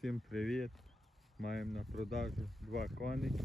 Всім привіт! Маємо на продажу два коники.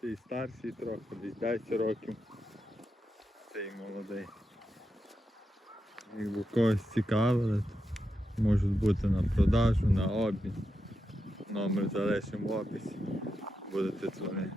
Цей старший трохи, десь 10 років. Цей молодий. Якби когось цікавили, можуть бути на продажу, на обмін. Номер залишимо в описі. Будете дзвонити.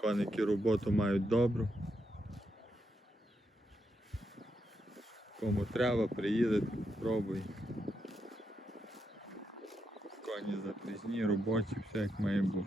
Коники роботу мають добру. Кому треба, приїдете, пробуй. Коні запряжні, робочі, все як має бути.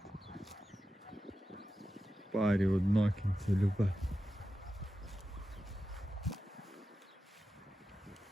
Парі однокінці любе.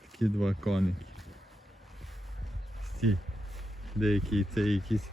Такі два коники. Стій. Деякі це якісь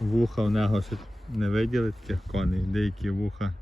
вуха в нього ще не виділи таких коней, деякі вуха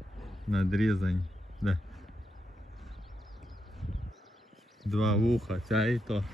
надрізані. Де? Два вуха, ця і то.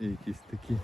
Якісь такі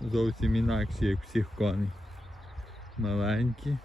зовсім інакші, як всіх коней. Маленькі.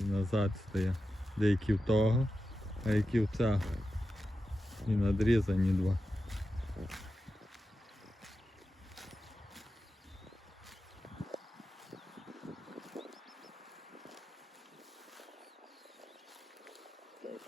І назад стоять. Деякі в того, а які в цього. І надрізані два.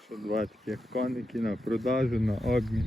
Що два таких коники на продажу, на обмін.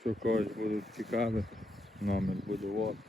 Що когось будуть цікавити, номер буде в описі.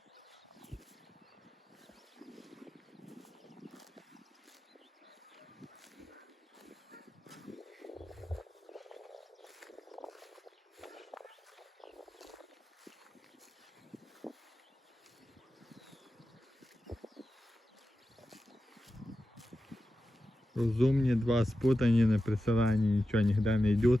Розумні, два спутані, не присилані, нічого ніде не йдуть,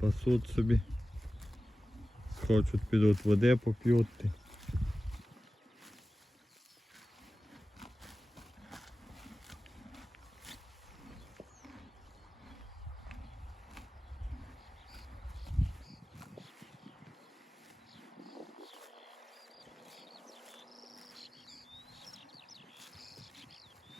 пасуть собі. Хочуть підуть води поп'ють.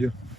Yeah.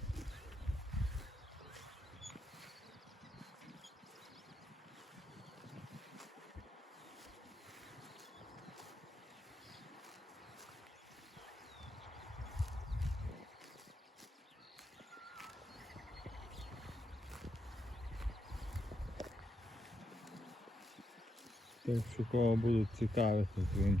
Так що кого будуть цікавити він.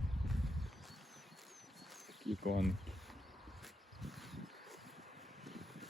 Такі.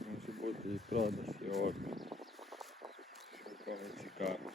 Може бути і продаж, його. Що кого цікавить.